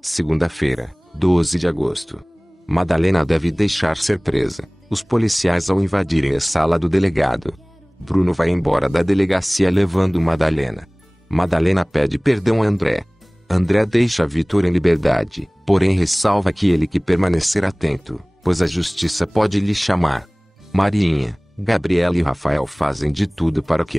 Segunda-feira, 12 de agosto. Madalena deve deixar ser presa. Os policiais ao invadirem a sala do delegado. Bruno vai embora da delegacia levando Madalena. Madalena pede perdão a André. André deixa Vitor em liberdade, porém ressalva que ele que permanecer atento, pois a justiça pode lhe chamar. Marinha, Gabriela e Rafael fazem de tudo para que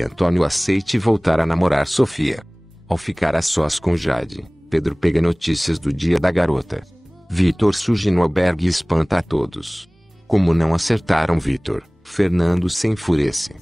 Antônio aceite voltar a namorar Sofia. Ao ficar a sós com Jade, Pedro pega notícias do dia da garota. Vitor surge no albergue e espanta a todos. Como não acertaram Vitor, Fernando se enfurece.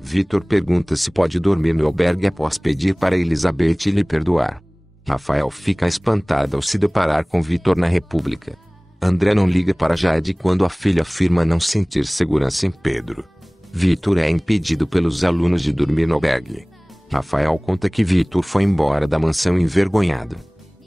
Vitor pergunta se pode dormir no albergue após pedir para Elizabeth lhe perdoar. Rafael fica espantado ao se deparar com Vitor na República. André não liga para Jade quando a filha afirma não sentir segurança em Pedro. Vitor é impedido pelos alunos de dormir no albergue. Rafael conta que Vitor foi embora da mansão envergonhado.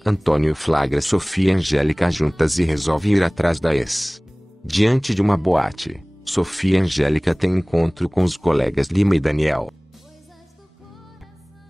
Antônio flagra Sofia e Angélica juntas e resolve ir atrás da ex. Diante de uma boate, Sofia e Angélica têm encontro com os colegas Lima e Daniel.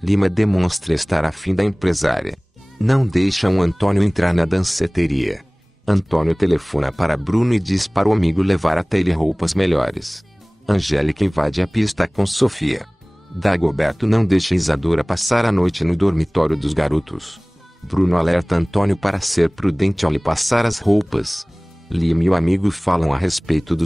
Lima demonstra estar afim da empresária. Não deixam Antônio entrar na danceteria. Antônio telefona para Bruno e diz para o amigo levar até ele roupas melhores. Angélica invade a pista com Sofia. Dagoberto não deixa Isadora passar a noite no dormitório dos garotos. Bruno alerta Antônio para ser prudente ao lhe passar as roupas. Lima e o amigo falam a respeito do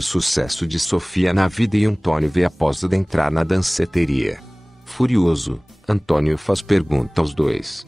sucesso de Sofia na vida e Antônio vê após entrar na danceteria. Furioso, Antônio faz pergunta aos dois.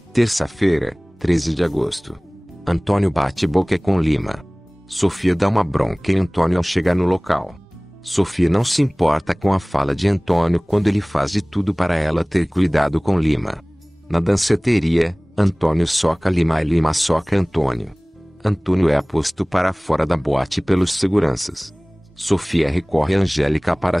Terça-feira, 13 de agosto. Antônio bate boca com Lima. Sofia dá uma bronca em Antônio ao chegar no local. Sofia não se importa com a fala de Antônio quando ele faz de tudo para ela ter cuidado com Lima. Na danceteria, Antônio soca Lima e Lima soca Antônio. Antônio é posto para fora da boate pelos seguranças. Sofia recorre a Angélica para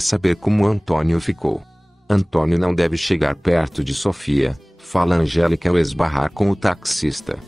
saber como Antônio ficou. Antônio não deve chegar perto de Sofia, fala Angélica ao esbarrar com o taxista.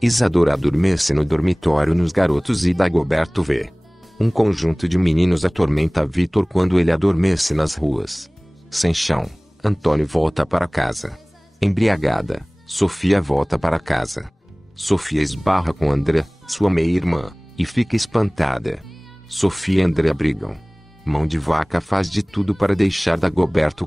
Isadora adormece no dormitório nos garotos e Dagoberto vê. Um conjunto de meninos atormenta Vitor quando ele adormece nas ruas. Sem chão, Antônio volta para casa. Embriagada, Sofia volta para casa. Sofia esbarra com André, sua meia-irmã, e fica espantada. Sofia e André brigam. Mão de vaca faz de tudo para deixar Dagoberto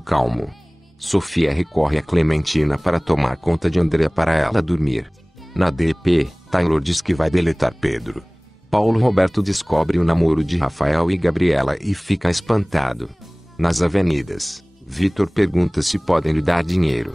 calmo. Sofia recorre a Clementina para tomar conta de André para ela dormir. Na DP, Taylor diz que vai deletar Pedro. Paulo Roberto descobre o namoro de Rafael e Gabriela e fica espantado. Nas avenidas, Vitor pergunta se podem lhe dar dinheiro.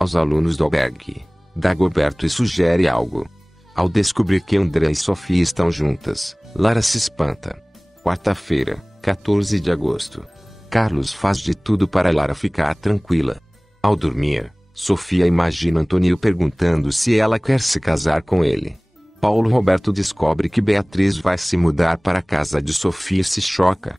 Aos alunos do albergue, Dagoberto sugere algo. Ao descobrir que André e Sofia estão juntas, Lara se espanta. Quarta-feira, 14 de agosto. Carlos faz de tudo para Lara ficar tranquila. Ao dormir, Sofia imagina Antônio perguntando se ela quer se casar com ele. Paulo Roberto descobre que Beatriz vai se mudar para a casa de Sofia e se choca.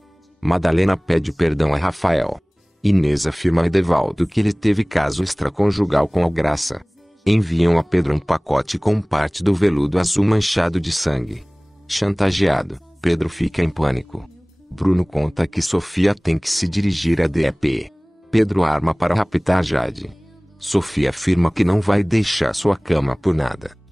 Madalena pede perdão a Rafael. Inês afirma a Edevaldo que ele teve caso extraconjugal com Algraça. Enviam a Pedro um pacote com parte do veludo azul manchado de sangue. Chantageado, Pedro fica em pânico. Bruno conta que Sofia tem que se dirigir à DEP. Pedro arma para raptar Jade. Sofia afirma que não vai deixar sua cama por nada.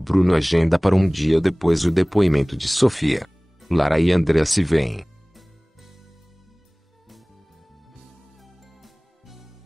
Bruno agenda para um dia depois o depoimento de Sofia. Lara e André se veem.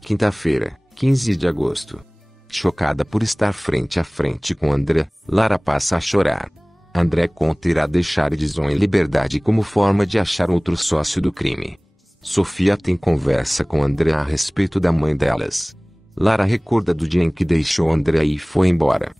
Quinta-feira, 15 de agosto. Chocada por estar frente a frente com André, Lara passa a chorar. André conta irá deixar Edson em liberdade como forma de achar outro sócio do crime. Sofia tem conversa com André a respeito da mãe delas. Lara recorda do dia em que deixou André e foi embora.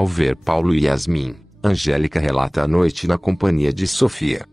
Ao ver Paulo e Yasmin, Angélica relata a noite na companhia de Sofia.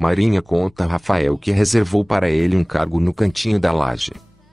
Marinha conta a Rafael que reservou para ele um cargo no cantinho da laje.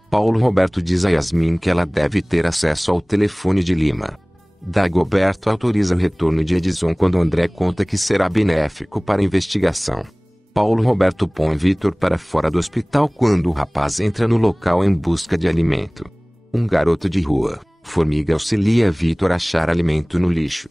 Paulo Roberto diz a Yasmin que ela deve ter acesso ao telefone de Lima. Dagoberto autoriza o retorno de Edson quando André conta que será benéfico para a investigação. Paulo Roberto põe Vitor para fora do hospital quando o rapaz entra no local em busca de alimento. Um garoto de rua, Formiga auxilia Vitor a achar alimento no lixo.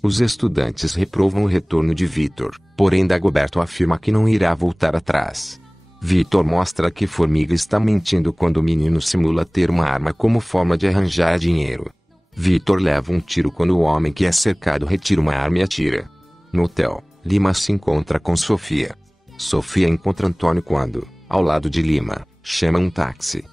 Os estudantes reprovam o retorno de Vitor, porém Dagoberto afirma que não irá voltar atrás. Vitor mostra que Formiga está mentindo quando o menino simula ter uma arma como forma de arranjar dinheiro. Vitor leva um tiro quando o homem que é cercado retira uma arma e atira. No hotel, Lima se encontra com Sofia. Sofia encontra Antônio quando, ao lado de Lima, chama um táxi.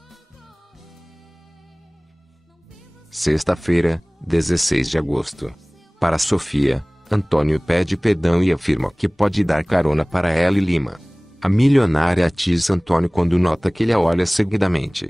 Sexta-feira, 16 de agosto. Para Sofia, Antônio pede perdão e afirma que pode dar carona para ela e Lima. A milionária atiza Antônio quando nota que ele a olha seguidamente.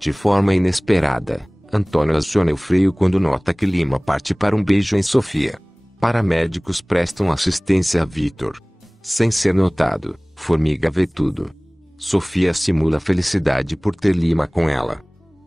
De forma inesperada, Antônio aciona o freio quando nota que Lima parte para um beijo em Sofia. Paramédicos prestam assistência a Vitor. Sem ser notado, Formiga vê tudo. Sofia simula felicidade por ter Lima com ela.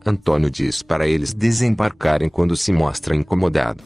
Antônio diz para eles desembarcarem quando se mostra incomodado.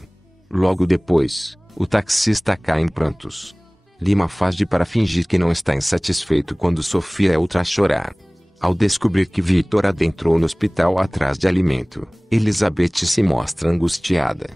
Logo depois, o taxista cai em prantos. Lima faz de para fingir que não está insatisfeito quando Sofia é outra a chorar. Ao descobrir que Vitor adentrou no hospital atrás de alimento, Elizabeth se mostra angustiada.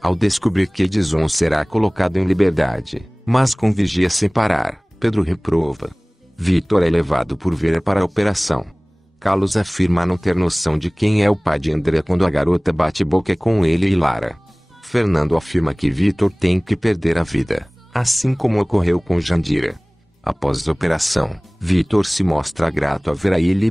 Ao descobrir que Edson será colocado em liberdade, mas com vigia sem parar, Pedro reprova. Vitor é levado por Vera para a operação. Carlos afirma não ter noção de quem é o pai de André quando a garota bate boca com ele e Lara. Fernando afirma que Vitor tem que perder a vida assim como ocorreu com Jandira. Após a operação, Vitor se mostra grato a Vera e lhe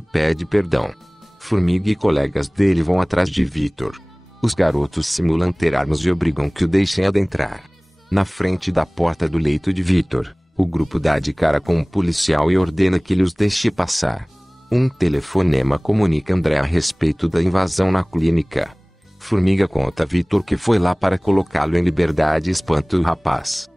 pede perdão. Formiga e colegas dele vão atrás de Vitor. Os garotos simulam ter armas e obrigam que o deixem adentrar. Na frente da porta do leito de Vitor, o grupo dá de cara com um policial e ordena que ele os deixe passar. Um telefonema comunica André a respeito da invasão na clínica. Formiga conta a Vitor que foi lá para colocá-lo em liberdade e espanta o rapaz.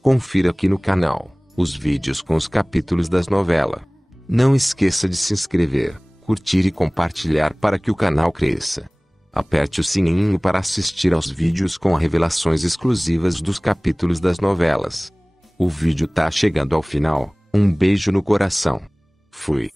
Confira aqui no canal os vídeos com os capítulos das novelas. Não esqueça de se inscrever, curtir e compartilhar para que o canal cresça. Aperte o sininho para assistir aos vídeos com revelações exclusivas dos capítulos das novelas. O vídeo tá chegando ao final. Um beijo no coração. Fui.